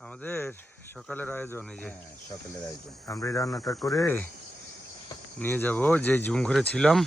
আমাদের সকালের আয়োজন এই যে। হ্যাঁ সকালের আয়োজন। আমরা এই রান্নাটা করে নিয়ে যাব যে জুম ঘরে ছিলাম।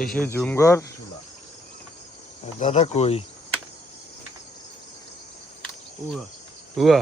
এই সেই জুম ঘর দাদা কই? উয়া।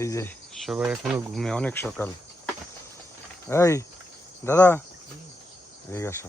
এই যে সবাই এখনও ঘুমে অনেক সকাল। এই দাদা। এই আসো।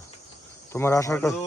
তোমার আসার কথা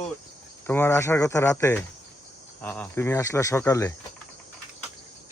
তোমার আসার কথা রাতে। তুমি আসলা সকালে।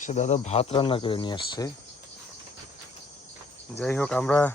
সে দাদা ভাত রান্না করে নিয়ে আসছে। যাই হোক আমরা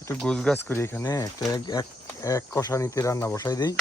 একটু গোছ গাছ করি এখানে। একটা এক- এক এক কষানিতে রান্না বসাই দিই।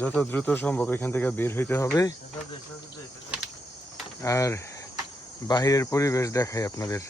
যত দ্রুত সম্ভব এখান থেকে বের হইতে হবে। আর বাহিরের পরিবেশ দেখাই আপনাদের।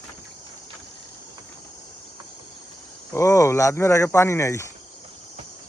ও লাদমের আগে পানি নাই?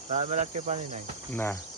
তারপর রাখতে পানি নাই? না।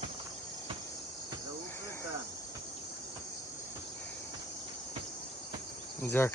যাক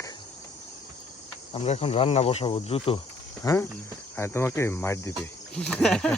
আমরা এখন রান্না বসাবো দ্রুত হ্যাঁ? আর তোমাকে মার দিবে।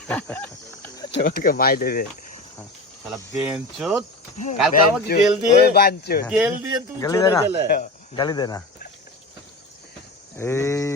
তোমাকে মাই দেবে। শালা বেঞ্চত কালকে আমাকে দিয়ে বাঞ্চো। গেল দিয়ে তুমি চলে দে না। গেলে। গালি দে না? এই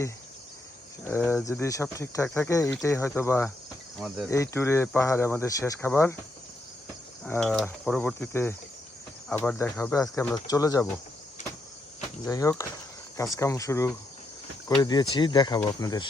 যদি সব ঠিকঠাক থাকে এইটাই হয়তো বা আমাদের এই ট্যুরে পাহাড়ে আমাদের শেষ খাবার। পরবর্তীতে আবার দেখা হবে। আজকে আমরা চলে যাব। যাই হোক কাজকাম শুরু করে দিয়েছি দেখাবো আপনাদের।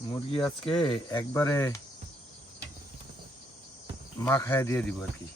মুরগি আজকে একবারে মা খাইয়ে দিয়ে দিব আর কি।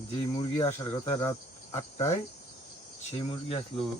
যে মুরগি আসার কথা রাত আটটায় সেই মুরগি আসলো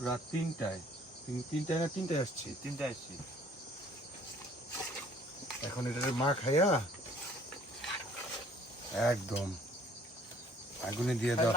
রাত তিনটায়। তিন- তিনটায় না তিনটায় আসছে? তিনটা আসছি। এখন এটা মা খাইয়া একদম আগুনে দিয়ে দাও।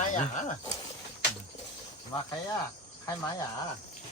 মা খায়া খাই মায়া।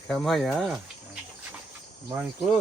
খামাইয়া মাংকো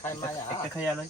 খাই মায়া। একটা খাইয়া লই।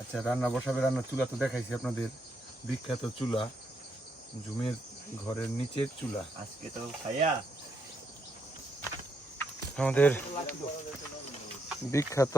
আচ্ছা রান্না বসাবে রান্নার চুলা তো দেখাইছি আপনাদের। বিখ্যাত চুলা জুমের ঘরের নিচের চুলা। আজকে তো খাইয়া আমাদের বিখ্যাত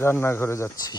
রান্নাঘরে যাচ্ছি।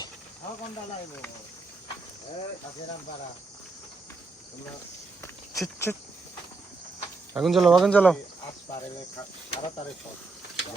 আগুন জ্বালাও আগুন জ্বালাও।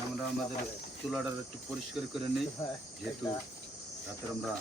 আমরা আমাদের চুলাটা একটু পরিষ্কার করে নেই যেহেতু রাতে আমরা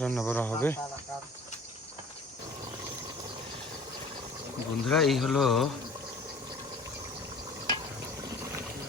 রান্না করা হবে। বন্ধুরা এই হলো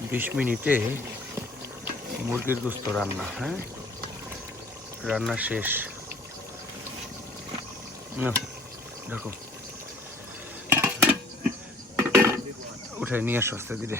বিশ মিনিটে মুরগির গোস্ত রান্না হ্যাঁ? রান্না শেষ। নাও, দেখো। উঠে নিয়ে আসো আস্তে ধীরে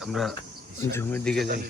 আমরা জমির দিকে যাই।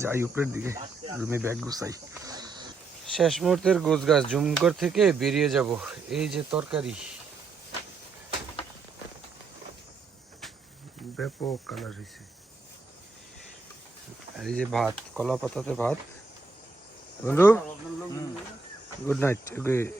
যাই উপরের দিকে রুমে ব্যাগ গুছাই। শেষ মুহূর্তের গোছ গাছ জুমঘর থেকে বেরিয়ে যাব। এই যে তরকারি। ব্যাপক কালার হয়েছে। আর এই যে ভাত কলা পাতাতে ভাত। বন্ধু? গুড নাইট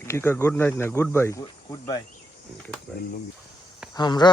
কি কর গুড নাইট না গুড বাই গুড বাই আমরা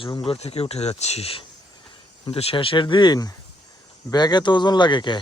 জুমঘর থেকে উঠে যাচ্ছি। কিন্তু শেষের দিন ব্যাগে তো ওজন লাগে কে?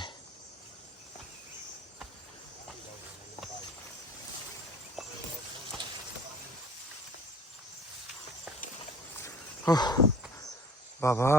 বাবা,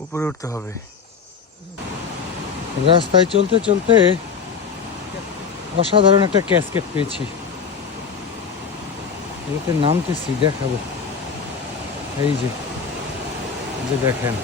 উপরে উঠতে হবে। রাস্তায় চলতে চলতে অসাধারণ একটা ক্যাসকেট পেয়েছি। এতে নামতেছি, দেখাবো। এই যে যে দেখেন।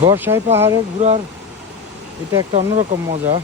বর্ষায় পাহাড়ে ঘোরার এটা একটা অন্যরকম মজা।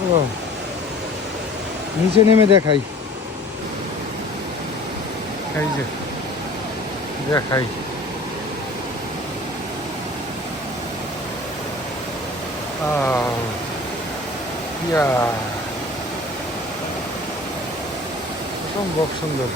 ও, নিচে নেমে দেখাই। এই যে দেখাই। Oh, yeah. অসম্ভব সুন্দর।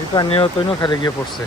এই পানিও তৈন খালে গিয়ে পড়ছে।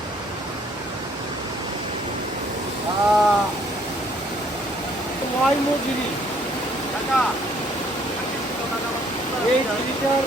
এই জিনিসটার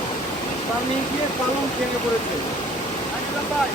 পানি গিয়ে পালং ভেঙে পড়েছে।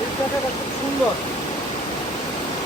এই জায়গাটা খুব সুন্দর।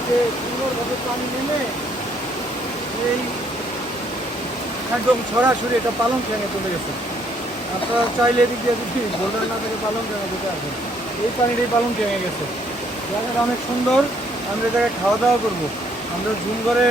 যে সুন্দরভাবে পানি নেমে এই একদম সরাসরি এটা পালং ভেঙে চলে গেছে। আপনারা চাইলে এদিক দিয়ে যদি বোল্ডার না থেকে পালং ভেঙে যেতে আসবেন এই পানিটাই পালং ভেঙে গেছে। জায়গাটা অনেক সুন্দর। আমরা জায়গায় খাওয়া দাওয়া করব। আমরা জুম করে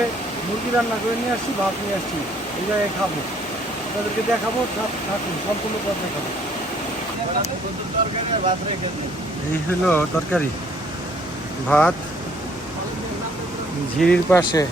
মুরগি রান্না করে নিয়ে আসছি, ভাত নিয়ে আসছি, এই জায়গায় খাব। তাদেরকে দেখাবো, থাক- থাকুন, সম্পূর্ণ পথ দেখাবো। এই হলো তরকারি। ভাত, ঝিরির পাশে।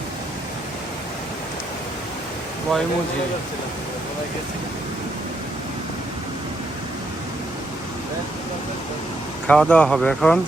খাওয়া দাওয়া হবে এখন,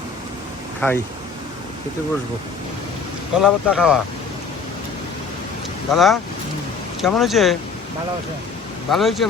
খাই, খেতে বসবো। কলা পাতা খাওয়া। দাদা কেমন হয়েছে? ভালো আছে। ভালো হয়েছে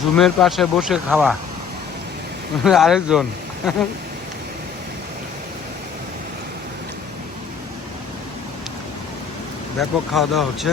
জুমের পাশে বসে খাওয়া। আরেকজন। ব্যাপক খাওয়া দাওয়া হচ্ছে।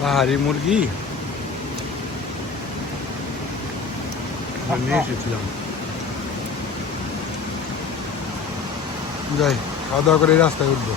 পাহাড়ি মুরগি। নিয়ে এসেছিলাম। যাই খাওয়া দাওয়া করে এই রাস্তায় উঠবো।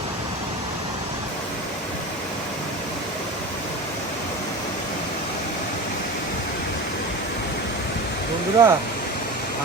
বন্ধুরা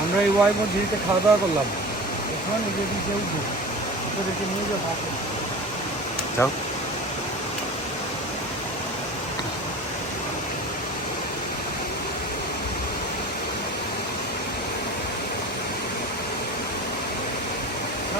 আমরা এই ওয়াই মসজিদে খাওয়া দাওয়া করলাম। এখন নিজেদের যে উঠবো। ওদেরকে নিয়ে যাব। যাও।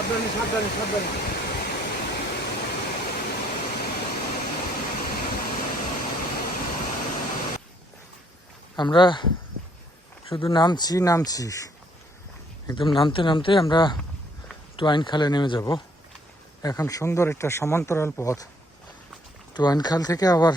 সাবধানে সাবধানে সাবধানে। আমরা শুধু নামছি নামছি। একদম নামতে নামতে আমরা টোয়াইন খালে নেমে যাব। এখন সুন্দর একটা সমান্তরাল পথ। টোয়াইন খাল থেকে আবার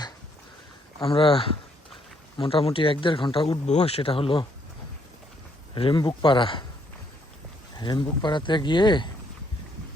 আমরা মোটামুটি এক দেড় ঘণ্টা উঠবো, সেটা হলো রেমবুক পাড়া রেমবুক পাড়াতে গিয়ে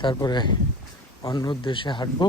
তারপরে অন্য উদ্দেশ্যে হাঁটবো।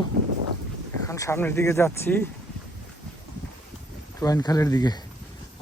এখন সামনের দিকে যাচ্ছি টোয়াইন খালের দিকে।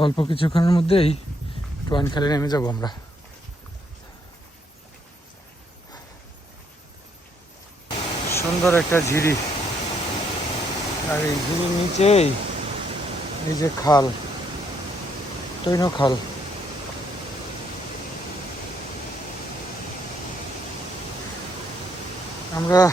অল্প কিছুক্ষণের মধ্যেই টোয়াইন খালে নেমে যাব আমরা। সুন্দর একটা ঝিরি। আর এই ঝিরির নিচেই এই যে খাল তৈন খাল আমরা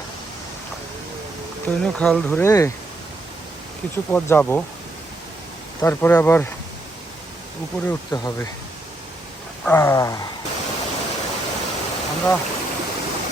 তৈন খাল ধরে কিছু পথ যাব। তারপরে আবার উপরে উঠতে হবে। আমরা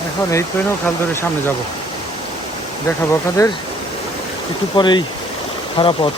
এখন এই ট্রেনও খাল ধরে সামনে যাব। দেখাবো আপনাদের। একটু পরেই খারাপ পথ।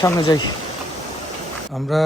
সামনে যাই। আমরা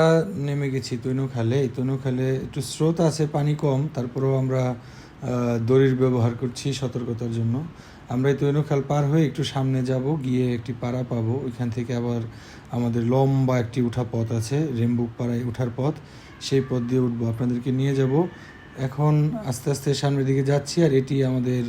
নেমে গেছি তৈনু খালে। তৈনু খালে একটু স্রোত আছে, পানি কম। তারপরেও আমরা দড়ির ব্যবহার করছি সতর্কতার জন্য। আমরা এই তৈনু খাল পার হয়ে একটু সামনে যাব, গিয়ে একটি পাড়া পাবো। ওইখান থেকে আবার আমাদের লম্বা একটি উঠা পথ আছে রেমবুক পাড়ায় ওঠার পথ। সেই পথ দিয়ে উঠবো, আপনাদেরকে নিয়ে যাব। এখন আস্তে আস্তে সামনের দিকে যাচ্ছি, আর এটি আমাদের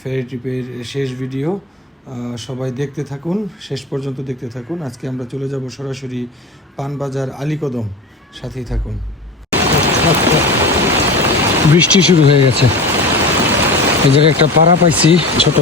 ফেরি ট্রিপের শেষ ভিডিও। সবাই দেখতে থাকুন, শেষ পর্যন্ত দেখতে থাকুন। আজকে আমরা চলে যাব সরাসরি পানবাজার আলীকদম। সাথেই থাকুন। বৃষ্টি শুরু হয়ে গেছে। এই জায়গায় একটা পাড়া পাইছি ছোট।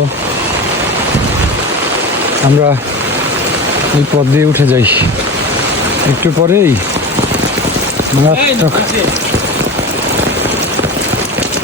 আমরা ওই পথ দিয়ে উঠে যাই। একটু পরেই মারাত্মক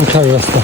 উঠার রাস্তা।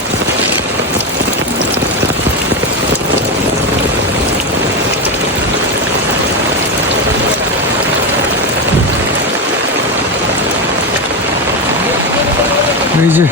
এই যে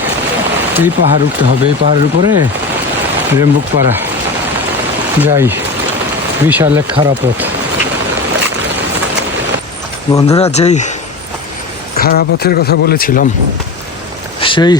এই পাহাড় উঠতে হবে এই পাহাড়ের উপরে রেম্বুক পাড়া যাই বিশাল এক খারাপ পথ বন্ধুরা যেই খারাপ পথের কথা বলেছিলাম সেই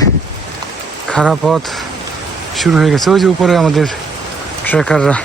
খারাপ পথ শুরু হয়ে গেছে ওই যে উপরে আমাদের ট্রেকাররা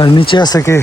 আর নিচে আছে কে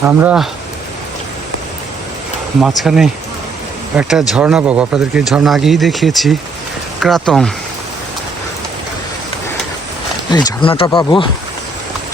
আমরা মাঝখানে একটা ঝর্ণা পাবো আপনাদেরকে ঝর্ণা আগেই দেখিয়েছি। ক্রাতং এই ঝর্ণাটা পাবো।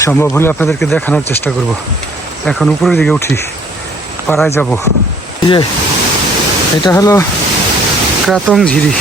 সম্ভব হলে আপনাদেরকে দেখানোর চেষ্টা করব। এখন উপরের দিকে উঠি। পাড়ায় যাব। যে, এটা হলো ক্রাতং ঝিরি।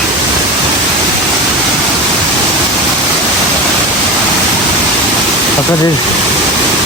আপনাদের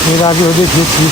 এর আগেও দেখিয়েছি।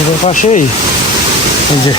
এদের পাশেই এই যে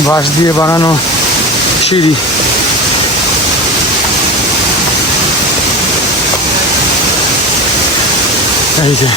বাঁশ দিয়ে বানানো সিঁড়ি এই যে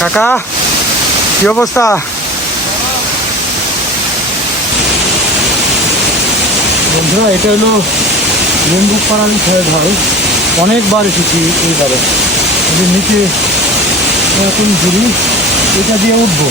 কাকা কি অবস্থা বন্ধুরা, এটা হলো লেম্বু পাড়ালি সাহেব হয় অনেকবার এসেছি এইবারে। এদের নিচে এরকম ঝুড়ি, এটা দিয়ে উঠবো।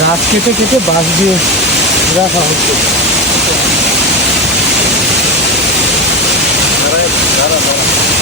গাছ কেটে কেটে বাঁশ দিয়ে グラファー落ちてる。ならならなら。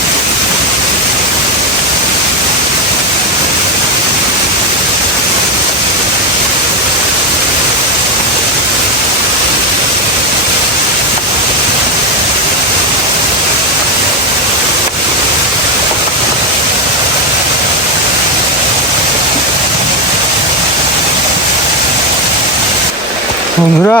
বন্ধুরা,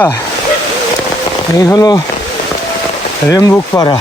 এই হলো রেমবুক পাড়া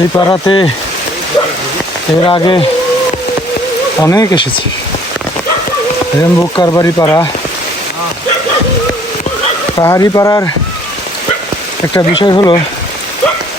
এই পাড়াতে এর আগে অনেক এসেছি। রেমবুক কারবারি পাড়া। পাহাড়ি পাড়ার একটা বিষয় হলো,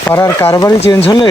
পাড়ার কারবারি চেঞ্জ হলে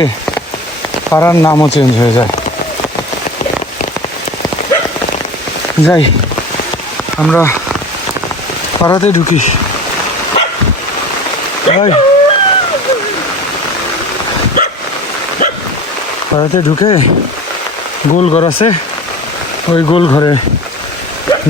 পাড়ার নামও চেঞ্জ হয়ে যায়। যাই, আমরা পাড়াতে ঢুকি। পাড়াতে ঢুকে গোল ঘর আছে। ওই গোল ঘরে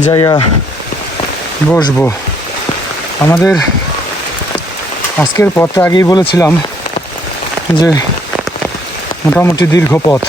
যাইয়া বসবো। আমাদের আজকের পথটা আগেই বলেছিলাম যে মোটামুটি দীর্ঘ পথ।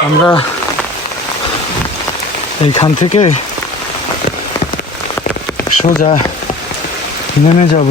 আমরা এইখান থেকে সোজা নেমে যাব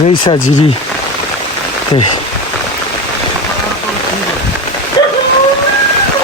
রেইসা ঝিরিতে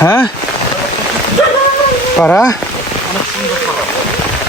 হ্যাঁ? পাড়া?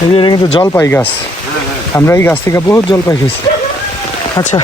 এই এটা কিন্তু জলপাই গাছ। আমরা এই গাছ থেকে বহুত জলপাই খেয়েছি। আচ্ছা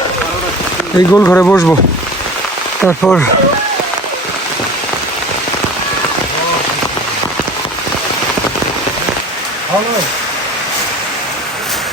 এই গোল ঘরে বসবো। তারপর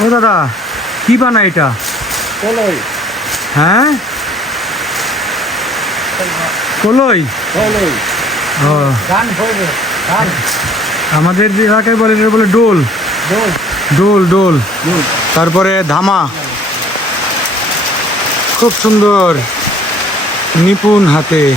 ও দাদা কি বানা এটা? কলই। হ্যাঁ? কলই? কলই। ও। আমাদের যে এলাকায় বলে এটা বলে ডোল ডোল। ডোল। তারপরে ধামা। খুব সুন্দর। নিপুণ হাতে।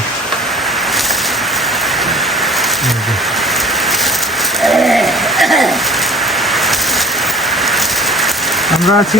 আমরা আছি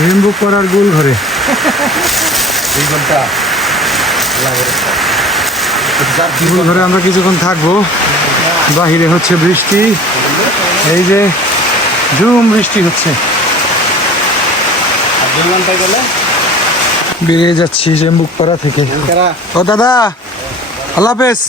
রেমবুক করার গোল ঘরে। গোল ঘরে আমরা কিছুক্ষণ থাকব। বাহিরে হচ্ছে বৃষ্টি। এই যে ঝুম বৃষ্টি হচ্ছে। বেরিয়ে যাচ্ছি রেমবুক পাড়া থেকে। ও দাদা আল্লাহ হাফেজ।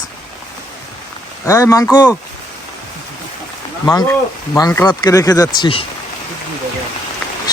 এই মাংকু। মাংক। মাংকরাতকে রেখে যাচ্ছি।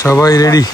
সবাই রেডি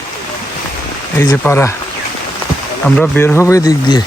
এই যে পাড়া। আমরা বের হব দিক দিয়ে।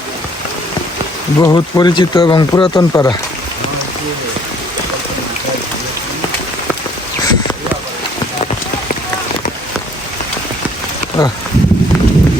বহুত পরিচিত এবং পুরাতন পাড়া।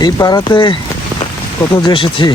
এই পাড়াতে কত যে এসেছি।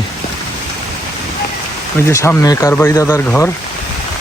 ওই যে সামনে কারবাই দাদার ঘর।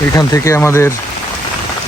এখান থেকে আমাদের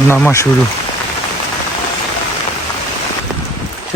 নামা শুরু।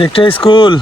একটা স্কুল।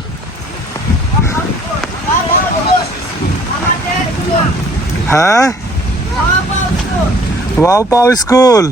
হ্যাঁ? ওয়াও পাও স্কুল।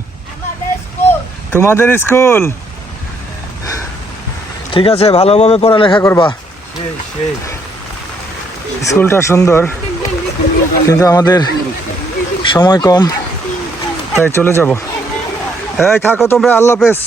তোমাদের স্কুল? ঠিক আছে, ভালোভাবে পড়ালেখা করবা। স্কুলটা সুন্দর, কিন্তু আমাদের সময় কম, তাই চলে যাব। এই থাকো তোমরা, আল্লাহ হাফেজ।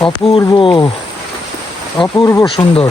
অপূর্ব অপূর্ব সুন্দর।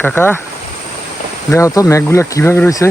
কাকা দেখো তো মেঘগুলা কীভাবে রয়েছে?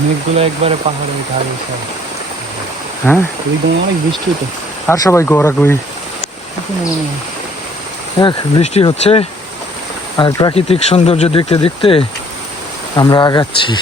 মেঘগুলো একবারে পাহাড়ের হ্যাঁ? অনেক বৃষ্টি হতো আর সবাই গোরা কই? দেখ বৃষ্টি হচ্ছে আর প্রাকৃতিক সৌন্দর্য দেখতে দেখতে আমরা আগাচ্ছি।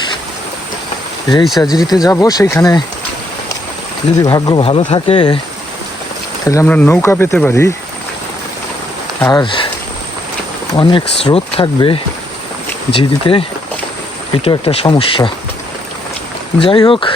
যেই চাজরিতে যাব, সেইখানে যদি ভাগ্য ভালো থাকে, তাহলে আমরা নৌকা পেতে পারি। আর অনেক স্রোত থাকবে ঝিরিতে এটা একটা সমস্যা। যাই হোক,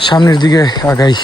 সামনের দিকে আগাই।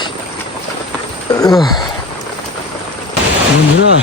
বন্ধুরা,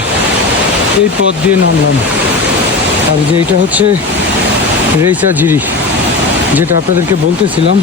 এই পথ দিয়ে নামলাম। আর যে এটা হচ্ছে রেইসাজিরি যেটা আপনাদেরকে বলতেছিলাম,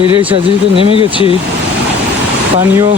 এই রেইসাজিরিতে নেমে গেছি। পানীয়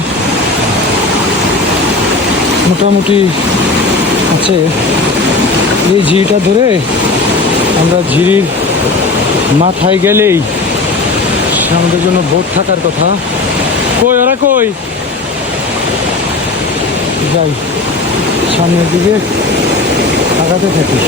মোটামুটি আছে। এই ঝিরিটা ধরে আমরা ঝিরির মাথায় গেলেই আমাদের জন্য বোট থাকার কথা। কই, ওরা কই? যাই, সামনের দিকে আগাতে থাকি।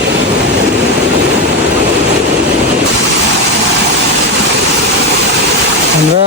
আমরা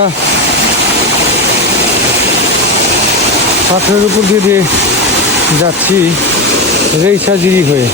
পাথরের উপর দিয়ে যাচ্ছি রেইসাজিরি হয়ে।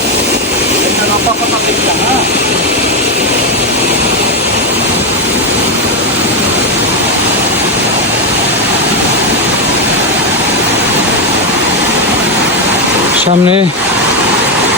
সামনে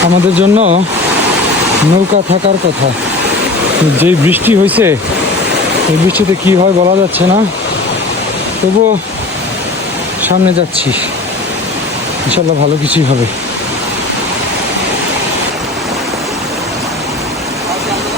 আমাদের জন্য নৌকা থাকার কথা। যে বৃষ্টি হয়েছে এই বৃষ্টিতে কি হয় বলা যাচ্ছে না। তবুও সামনে যাচ্ছি। ইনশাল্লাহ ভালো কিছুই হবে।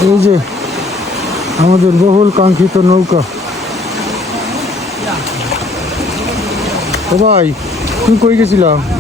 এই যে আমাদের বহুল কাঙ্ক্ষিত নৌকা। ও ভাই তুই কই গেছিলাম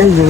এই যে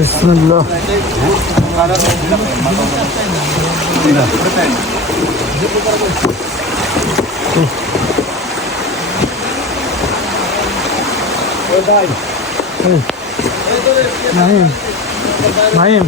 নাহিম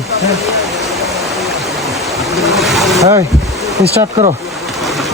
স্টার্ট করো।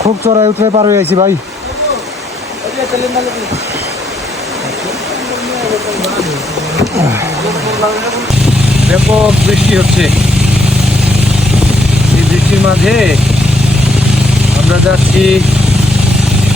খুব চড়াই পার হয়ে আছি ভাই। ব্যাপক বৃষ্টি হচ্ছে। এই বৃষ্টির মাঝে আমরা যাচ্ছি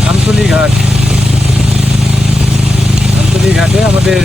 আমতলি ঘাট। আমতলি ঘাটে আমাদের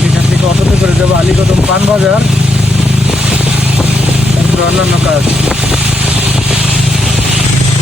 সেখান থেকে অটোতে করে যাব আলীকদম পান বাজার। তারপর অন্যান্য কাজ।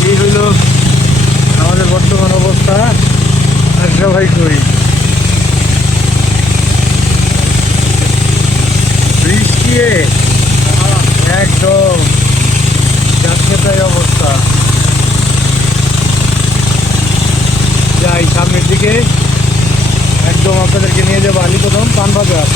এই হইল আমাদের বর্তমান অবস্থা। আর সবাই করি। বৃষ্টিয়ে একদম যাচ্ছে তাই অবস্থা। যাই, সামনের দিকে একদম আপনাদেরকে নিয়ে যাব আলীকদম পানবাজার।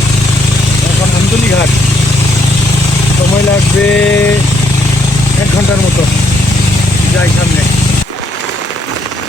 এখন আমতলি সময় লাগবে এক ঘণ্টার মতো। যাই, সামনে।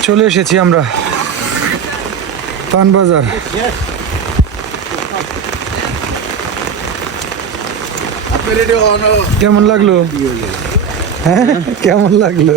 চলে এসেছি আমরা, পানবাজার। কেমন লাগল? হ্যাঁ? কেমন লাগল?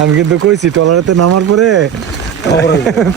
আমি কিন্তু কইছি টলারেতে নামার পরে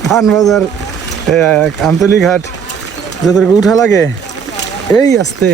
পান বাজার এ, আমতলি ঘাট যতটুকু উঠা লাগে এই আসতে।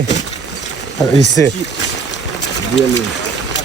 ইসে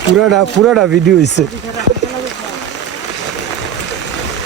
পুরাটা পুরাটা ভিডিও হইছে।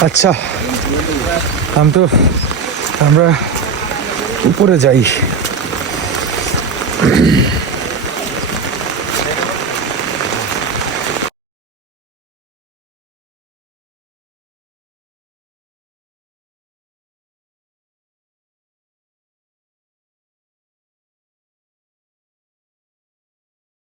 আচ্ছা আমি তো আমরা উপরে যাই।